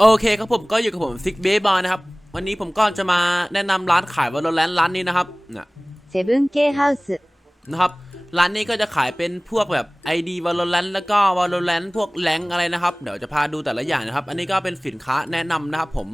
โอเคครับผมก็อยู่กับผมซิกเบย์บอลนะครับ วันนี้ผมก็จะมาแนะนำร้านขายวอลเลนร้านนี้นะครับนะเซเว่นเคเฮาส์นะครับ ร้านนี้ก็จะขายเป็นพวกแบบ ID v a l o r a n t แล้วก็วอลเลนพวกแรงอะไรนะครับ เดี๋ยวจะพาดูแต่ละอย่างนะครับ อันนี้ก็เป็นสินค้าแนะนำนะครับผม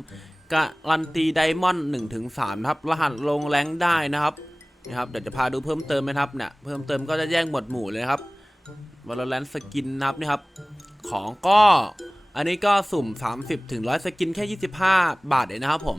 การันตีไดมอนด์หนึ่งถึงสามครับ รหัสลงแรงได้นะครับนะครับ เดี๋ยวจะพาดูเพิ่มเติมไหมครับเนี่ยเพิ่มเติมก็จะแย่งหมดหมู่เลยครับวอลเลนสกินนะครับนี่ครับ ของก็ อันนี้ก็สุ่ม 30ถึง100 สกินแค่ 25 บาทเองนะครับผม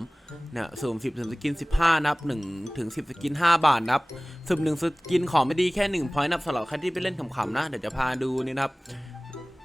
เนี่ยสุ่ม 10ถึงสกิน 15 นับ1ถึง10 สกิน 5 บาทนับสุ่ม1สกินของไม่ดีแค่1พอยต์นับสำหรับใครที่ไปเล่นขำๆนะ เดี๋ยวจะพาดูนี่นะครับ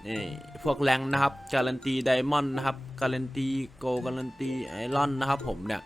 นี่พวกแรงนะครับ การันตีไดมอนด์นะครับ การันตีโกการันตีไอรอนนะครับผมเนี่ย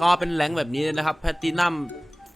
ก็เป็นแรงแบบนี้นะครับแพตตินัม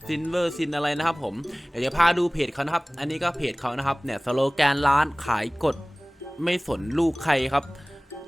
ซินเวอร์ซินอะไรนะครับผม เดี๋ยวจะพาดูเพจเขานะครับ อันนี้ก็เพจเขานะครับเนี่ยสโลแกนร้านขายกดไม่สนลูกใครครับ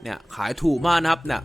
เนี่ยขายถูกมากนะครับเนี่ย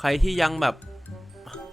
ใครที่ยังแบบ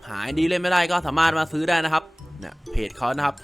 หายดีเล่นไม่ได้ก็สามารถมาซื้อได้นะครับเนี่ยเพจเขานะครับ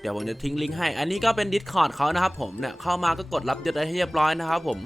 เดี๋ยวผมจะทิ้งลิงก์ให้ อันนี้ก็เป็นดิสคอร์ดเขานะครับผมเนี่ยเข้ามาก็กดรับยศได้ให้เรียบร้อยนะครับผม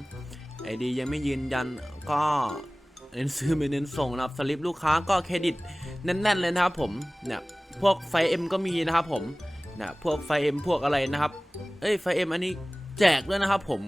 ไอดียังไม่ยืนยันก็เน้นซื้อไม่เน้นส่งนะครับสลิปลูกค้าก็เครดิตแน่นๆเลยนะครับผมเนี่ยพวกไฟเอ็มก็มีนะครับผมเนี่ยพวกไฟเอ็มพวกอะไรนะครับ เอ้ยไฟเอ็มอันนี้แจกด้วยนะครับผม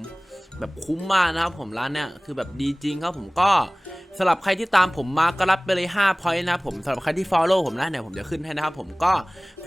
แบบคุ้มมากนะครับผมร้านเนี่ยคือแบบดีจริงครับผมก็สำหรับใครที่ตามผมมาก็รับไปเลย5 point นะครับผมสำหรับใครที่ follow ผมนะเนี่ยผมจะขึ้นให้นะครับผมก็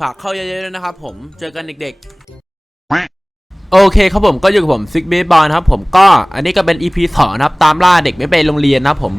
ฝากเข้าเยอะๆด้วยนะครับผมเจอกันเด็กๆ โอเคครับผมก็อยู่กับผมซิกเบย์บอลนะครับผมก็อันนี้ก็เป็น EP 2นะครับตามล่าเด็กไม่ไปโรงเรียนนะครับผม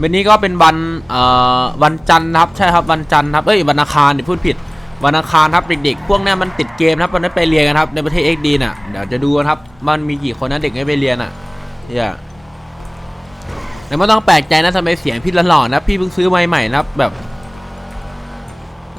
วันนี้ก็เป็นวันเอ่อวันจันทร์นะครับใช่ครับวันจันทร์ครับเอ้ยวันอังคารเนี่พูดผิด วันอังคารครับเด็กๆพวกนี้มันติดเกมนะครับมันไม่ไปเรียนกันครับในประเทศ XD น่ะเดี๋ยวจะดูนะครับมันมีกี่คนนะเด็กไม่ไปเรียนอะเฮียแต่ไม่ต้องแปลกใจนะทำไมเสียงพี่หล่อๆนะพี่เพิ่งซื้อไมค์ใหม่นะครับแบบ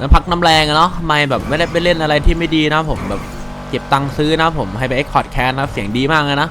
น้ำพักน้ำแรงอะเนาะไม่แบบไม่ได้ไปเล่นอะไรที่ไม่ดีนะผมแบบเก็บตังค์ซื้อนะผมให้ไปเอ็กคอร์ดแคนนะเสียงดีมากเลยนะ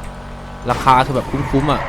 ราคาคือแบบคุ้มๆอะ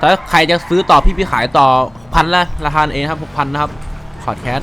ถ้าใครจะซื้อต่อพี่พี่ขายต่อพันละราคาเองครับหกพันนะครับคอร์ดแคส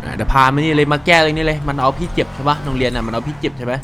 เดี๋ยวพามานี่เลยมาแก้เลยนี่เลยมันเอาพี่เจ็บใช่ปะโรงเรียนน่ะมันเอาพี่เจ็บใช่ไหม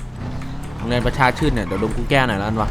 โรงเรียนประชาชื่นเนี่ยเดี๋ยวลงกูแก้หน่อยแล้วกันวะ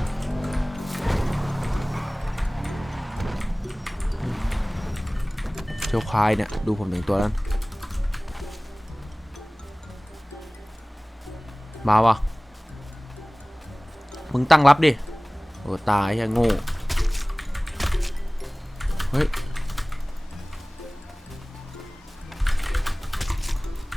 เชียวควายเนี่ยดูผมถึงตัวแล้วมาวะมึงตั้งรับดิโอ้ตายยังโง่เฮ้ย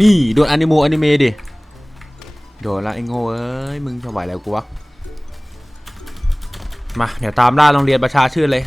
นี่โดนอนิโมอนิเมดิ โดนละไอ้โง่เอ้ยมึงจะไหวแล้วกูวะ มา เดี๋ยวตามล่าโรงเรียนประชาชื่นเลย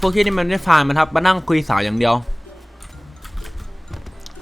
พวกที่นี่มันไม่ฟาร์มมันครับ มานั่งคุยสาวอย่างเดียว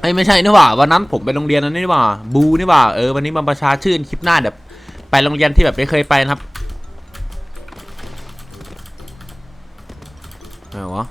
ไอ้ไม่ใช่นี่หว่าวันนั้นผมไปโรงเรียนนั้นนี่หว่า บูนี่หว่าเออวันนี้มาประชาชื่นคลิปหน้าเดี๋ยวไปโรงเรียนที่แบบไม่เคยไปนะครับไหนวะ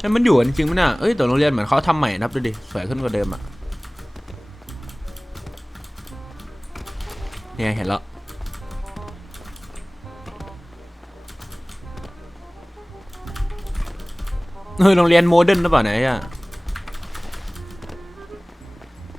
เอ้ยมันอยู่กันจริงไหมเนี่ยเอ้ยแต่โรงเรียนเหมือนเขาทำใหม่นะครับดูดิ สวยขึ้นกว่าเดิมอะเนี่ยเห็นแล้วเฮ้ยโรงเรียนโมเดิร์นหรือเปล่าเนี่ยไอะ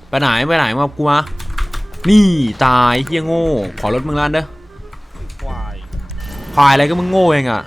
ไปไหนไปไหนมากูมานี่ตายเฮียโง่ ขอรถมึงล้านเด้อควายควายอะไรก็มึงโง่เองอะ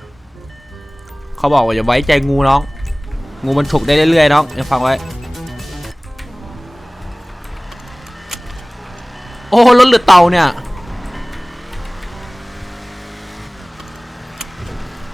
เขาบอกว่าอย่าไว้ใจงูน้อง งูมันฉกได้เรื่อยๆน้องยังฟังไว้ โอ้รถหรือเต่าเนี่ย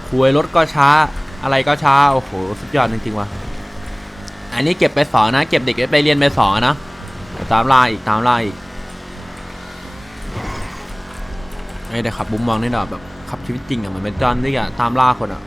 คุยรถก็ช้า อะไรก็ช้า โอ้โห สุดยอดจริงๆว่ะ อันนี้เก็บไปสอนนะ เก็บเด็กไปเรียนไปสอนนะ ตามล่าอีกตามล่าอีกไอ้ยเดี๋ยวขับบุมมองนี่หน่อยแบบขับชีวิตจริงอะเหมือนเป็นจอนนี่อะตามล่าคนอะ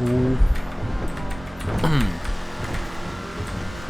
อู้อืม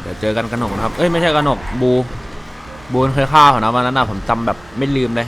เดี๋ยวเจอกันกระหนกนะครับ เอ้ยไม่ใช่กระหนกบูบูนเคยฆ่าเขานะวันนั้นอะผมจำแบบไม่ลืมเลย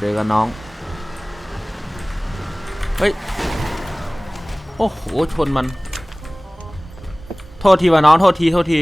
เจอกันน้อง เฮ้ย โอ้โหชนมัน โทษทีวะน้อง โทษที โทษที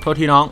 โทษทีน้อง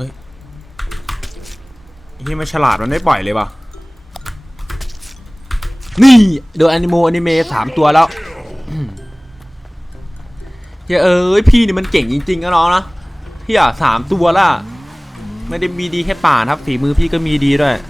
ฮ้ยที่มันฉลาดมันไม่ปล่อยเลยว่ะ นี่โดนอนิโมอนิเมะสามตัวแล้วเฮ้ยเอ้ยพี่นี่มันเก่งจริงๆนะน้องนะพี่อะสามตัวละไม่ได้มีดีแค่ป่านครับฝีมือพี่ก็มีดีด้วยอะ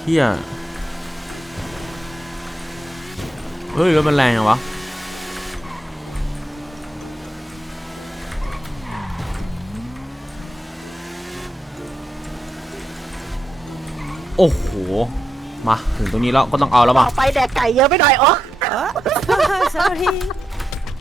เฮียเฮ้ยรถมันแรงจังวะ โอ้โห มา ถึงตรงนี้แล้วก็ต้องเอาแล้วป่ะเอาไปแดกไก่เยอะไปหน่อยอ๋อเออสวัสดี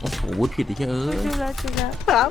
โอ้โหผิดอีกเอ้ยจุแล้วจุแล้วครับ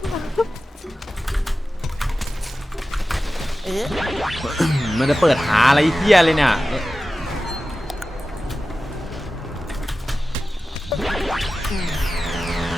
เออมันจะเปิดหาอะไรเฮี้ยเลยเนี่ย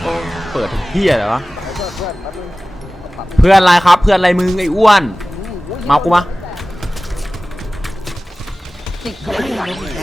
โอ้เปิดเฮี้ยอะไรวะ เพื่อนอะไรครับ เพื่อนอะไรมึงไอ้อ้วน มากูมา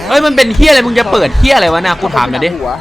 เฮ้ยมันเป็นเฮี้ยอะไรมึงจะเปิดเฮี้ยอะไรวะเนี่ยกูถามหน่อยดิหัว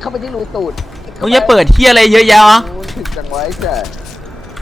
เข้าไปที่รูตูดมึงจะเปิดเฮี้ยอะไรเยอะแยะวะโอ้ยถึกจังไว้เจ้ะ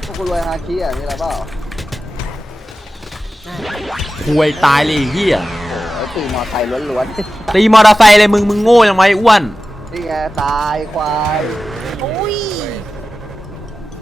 พวกกูรวยฮาคิอะมีอะไรเปล่าคุยตายเลยไอ้เฮี้ยโอ้ยตีมอไซค์ล้วนตีมอเตอร์ไซค์เลยมึงมึงโง่ยังไงอ้วนๆนี่ไงตายควาย อุ้ย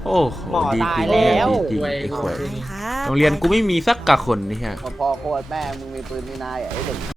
โอ้โหหมอดีตายจริงแล้ว ดีจริงไอ้ขวยครับ โรงเรียนกูไม่มีสักกะคนนี่ฮะ พอพ่อโคตรแม่มึงมีปืนมีนายอะไอ้เด็ก